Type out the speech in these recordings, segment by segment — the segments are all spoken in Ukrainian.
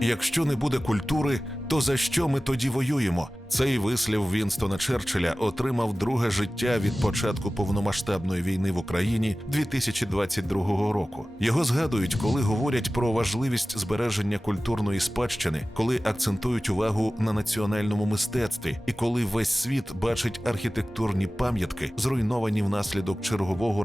Якщо не буде культури, то за що ми тоді воюємо? Цей вислів Вінстона Черчилля отримав друге життя від початку повномасштабної війни в Україні 2022 року. Його згадують, коли говорять про важливість збереження культурної спадщини, коли акцентують увагу на національному мистецтві, і коли весь світ бачить архітектурні пам'ятки, зруйновані внаслідок чергового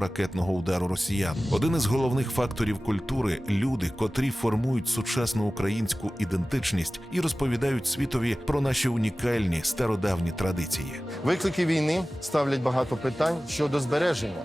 ракетного удару росіян. Один із головних факторів культури люди, котрі формують сучасну українську ідентичність і розповідають світові про наші унікальні стародавні традиції. Виклики війни ставлять багато питань щодо збереження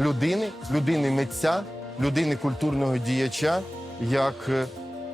людини, людини митця, людини культурного діяча як е,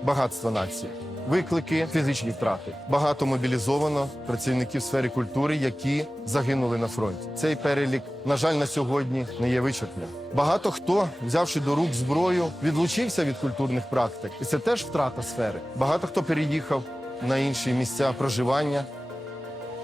багатства нації. Виклики фізичні втрати. Багато мобілізовано працівників сфери культури, які загинули на фронті. Цей перелік, на жаль, на сьогодні не є вичерпним. Багато хто, взявши до рук зброю, відлучився від культурних практик, і це теж втрата сфери. Багато хто переїхав на інші місця проживання,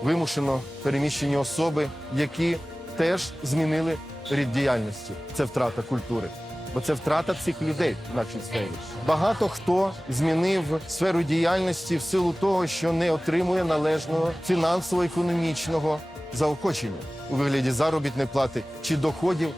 вимушено переміщені особи, які теж змінили рід діяльності. Це втрата культури. Бо це втрата цих людей в нашій сфері. Багато хто змінив сферу діяльності в силу того, що не отримує належного фінансово-економічного заохочення у вигляді заробітної плати чи доходів,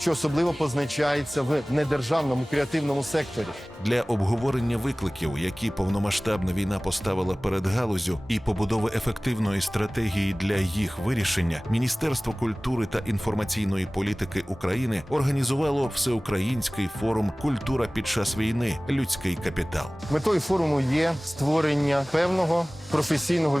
що особливо позначається в недержавному креативному секторі. Для обговорення викликів, які повномасштабна війна поставила перед галузю, і побудови ефективної стратегії для їх вирішення, Міністерство культури та інформаційної політики України організувало всеукраїнський форум Культура під час війни людський капітал. Метою форуму є створення певного професійного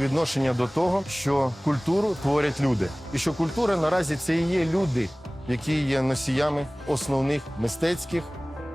відношення до того, що культуру творять люди, і що культура наразі це і є люди, які є носіями основних мистецьких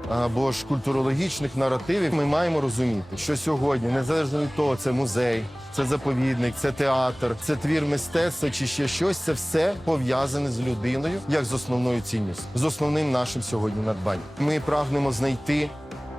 або ж культурологічних наративів. Ми маємо розуміти, що сьогодні, незалежно від того, це музей, це заповідник, це театр, це твір мистецтва чи ще щось. Це все пов'язане з людиною, як з основною цінністю, з основним нашим сьогодні надбанням. Ми прагнемо знайти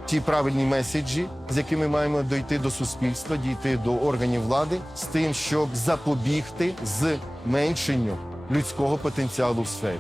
ті правильні меседжі, з якими маємо дойти до суспільства, дійти до органів влади, з тим, щоб запобігти зменшенню людського потенціалу в сфері,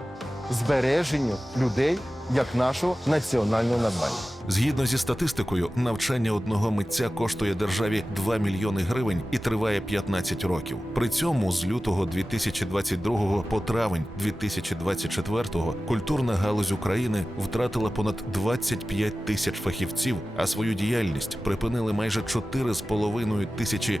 збереженню людей як нашого національного надбання. Згідно зі статистикою, навчання одного митця коштує державі 2 мільйони гривень і триває 15 років. При цьому з лютого 2022 по травень 2024 культурна галузь України втратила понад 25 тисяч фахівців, а свою діяльність припинили майже 4,5 тисячі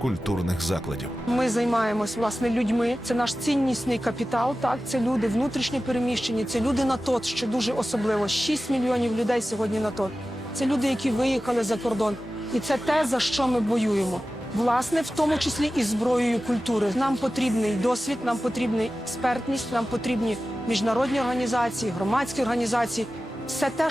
культурних закладів. Ми займаємось власне людьми. Це наш ціннісний капітал. Так, це люди внутрішньо переміщені, це люди на ТОТ, що дуже особливо. 6 мільйонів людей сьогодні на ТОТ. Це люди, які виїхали за кордон, і це те, за що ми воюємо. Власне, в тому числі і зброєю культури. Нам потрібний досвід, нам потрібна експертність, нам потрібні міжнародні організації, громадські організації. Все те,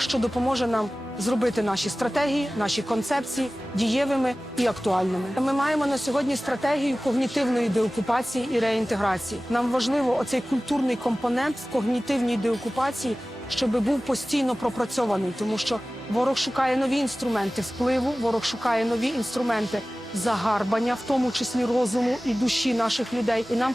що допоможе нам зробити наші стратегії, наші концепції дієвими і актуальними. Ми маємо на сьогодні стратегію когнітивної деокупації і реінтеграції. Нам важливо оцей культурний компонент в когнітивній деокупації, щоб був постійно пропрацьований, тому що ворог шукає нові інструменти впливу, ворог шукає нові інструменти загарбання, в тому числі розуму і душі наших людей. І нам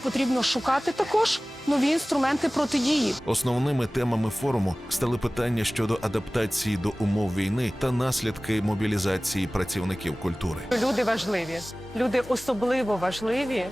потрібно шукати також нові інструменти протидії. Основними темами форуму стали питання щодо адаптації до умов війни та наслідки мобілізації працівників культури. Люди важливі. Люди особливо важливі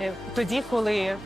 е, тоді, коли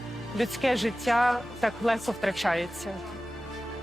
людське життя так легко втрачається.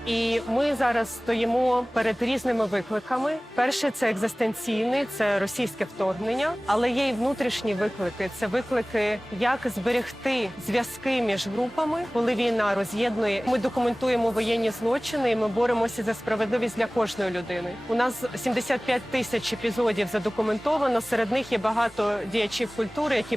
І ми зараз стоїмо перед різними викликами. Перше це екзистенційний, це російське вторгнення, але є й внутрішні виклики. Це виклики, як зберегти зв'язки між групами, коли війна роз'єднує. Ми документуємо воєнні злочини. і Ми боремося за справедливість для кожної людини. У нас 75 тисяч епізодів задокументовано. Серед них є багато діячів культури, які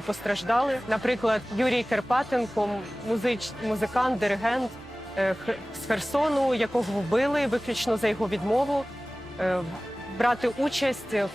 постраждали. Наприклад, Юрій Керпатенко, музич, музикант, диригент з Херсону, якого вбили виключно за його відмову. е, Брати участь в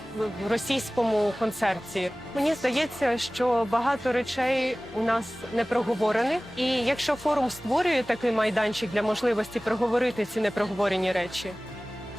в російському концерті. Мені здається, що багато речей у нас не проговорених. І якщо форум створює такий майданчик для можливості проговорити ці непроговорені речі,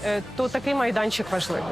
е, то такий майданчик важливий.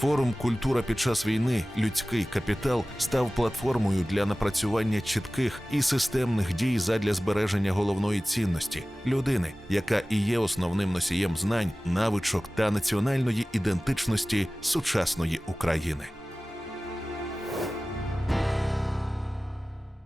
Форум Культура під час війни людський капітал став платформою для напрацювання чітких і системних дій задля збереження головної цінності людини, яка і є основним носієм знань, навичок та національної ідентичності сучасної України.